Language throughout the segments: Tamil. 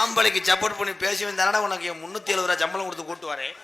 ஆம்பளைக்கு சப்போர்ட் பண்ணி பேசி வந்தாடா உனக்கு முன்னூத்தி எழுபது ரூபா சம்பளம் கொடுத்து கூட்டு வரேன்.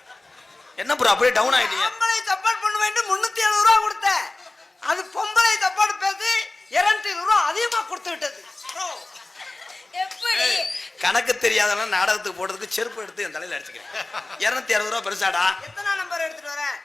என்ன ப்ரோ அப்படியே டவுன் ஆயிட்டீங்க? ஆம்பளை சப்போர்ட் பண்ண வேண்டும் முன்னூத்தி எழுபது ரூபா கொடுத்தேன். அது பொம்பளை சப்போர்ட் பேசி இருநூத்தி ரூபா அதிகமா கொடுத்து விட்டது. கணக்கு தெரியாதவன நாடகத்துக்கு போடுறதுக்கு செருப்பு எடுத்து என் தலையில அடிச்சுக்கிறேன். இருநூத்தி அறுபது ரூபா பெருசாடா. எத்தனை நம்பர் எடுத்துட்டு வரேன்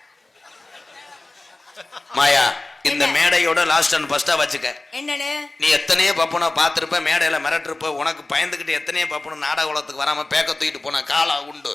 மாயா இந்த? மேடையோட லாஸ்ட் அண்ட் ஃபர்ஸ்டா வச்சுக்க. என்னன்னு? நீ எத்தனையோ பப்பனோ பார்த்திருப்ப மேடையில மிரட்டிருப்ப உனக்கு பயந்துகிட்டு எத்தனையோ பப்பனும் நாடக உலகத்துக்கு வராம பேக்க தூக்கிட்டு போன காலா உண்டு.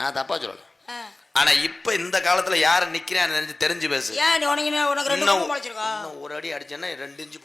நான் தப்பா சொல்லல. ஆனா இப்ப இந்த காலத்துல யார நிக்கிறான்னு நினைச்சு தெரிஞ்சு பேசு. ஒரு அடி அடிச்சேன்னா ரெண்டு இன்ச்சு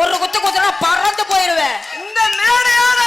ஒரு குத்து குத்துனா பறந்து போயிருவேன். இந்த மேடையோட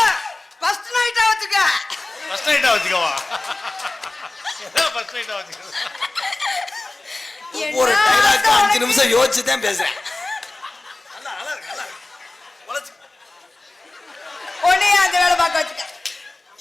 ஃபர்ஸ்ட் நைட்டா வச்சுக்க. ஃபர்ஸ்ட் நைட்டா வச்சுக்கவா? ஃபர்ஸ்ட் நைட்டா வச்சுக்கோ? ஆசை அஞ்சு? நிமிஷம் யோசிச்சு தான் பேசுறேன்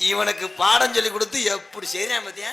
இவனுக்கு பாடம் சொல்லி கொடுத்து எப்படி செய்யறேன் பாத்தியா?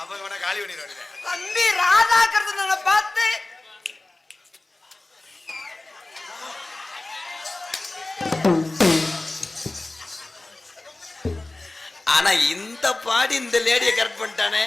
அப்ப இவனை காலி பண்ணிடுவாங்க தம்பி பார்த்து. ஆனா இந்த பாடி இந்த லேடிய கரெக்ட் பண்ணிட்டானே.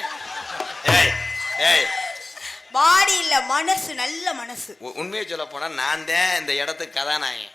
ஏய் ஏய் பாடி இல்ல மனசு நல்ல மனசு. உண்மையை சொல்ல போனா நான் தான் இந்த இடத்துக்கு கதாநாயகன்.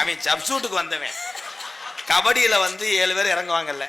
அவன் சப்சூட்டுக்கு வந்தவன். கபடியில வந்து ஏழு பேர் இறங்குவாங்கல்ல.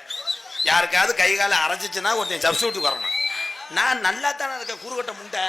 யாருக்காவது கை கால அரைச்சிச்சுன்னா ஒருத்தன் சப்சூட்டுக்கு வரணும். நான் நல்லா தானே இருக்க குறுகட்ட முண்டை.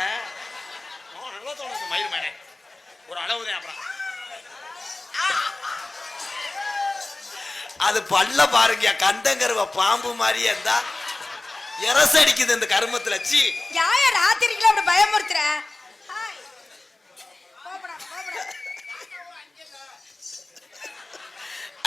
மயிர் மேனே ஒரு அளவு அப்புறம். அது பல்ல பாருங்க கண்டங்கருவ பாம்பு மாதிரியே இருந்தா எரசடிக்குது இந்த கருமத்துல. சீ யாய ராத்திரிக்குள்ள அப்படி பயமுறுத்துற.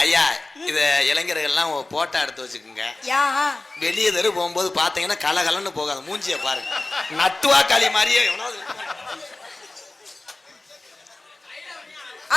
ஐயா இத இளைஞர்கள்லாம் போட்டோ எடுத்து வச்சுக்கோங்க. வெளியே தெரு போகும்போது பாத்தீங்கன்னா கலகலன்னு போகாது. மூஞ்சிய பாருங்க. நட்டுவா களி மாதிரியே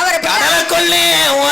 அவரை கடலுக்குள்ளே ஓரத்திலே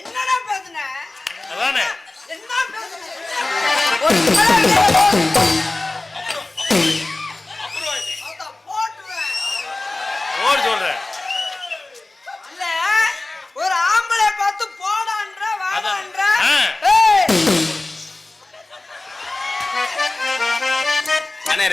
என்னடா பேசுன? அதானே? என்ன பேசுன?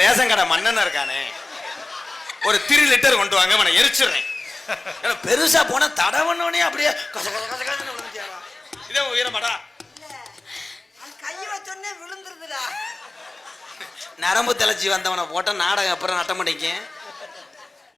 ரேஷன் கடை மன்னன் இருக்கானே. ஒரு த்ரீ லிட்டர் கொண்டு வாங்க அவனை எரிச்சிடுறேன். ஏன்னா பெருசா போனா தடவனோடனே அப்படியே கச கச கச கசன்னு விழுந்துட்டியாடா. இதே உயரமாடா. நரம்பு தலைச்சி வந்தவனை போட்டா நாடகம் அப்புறம் நட்ட மாட்டேங்க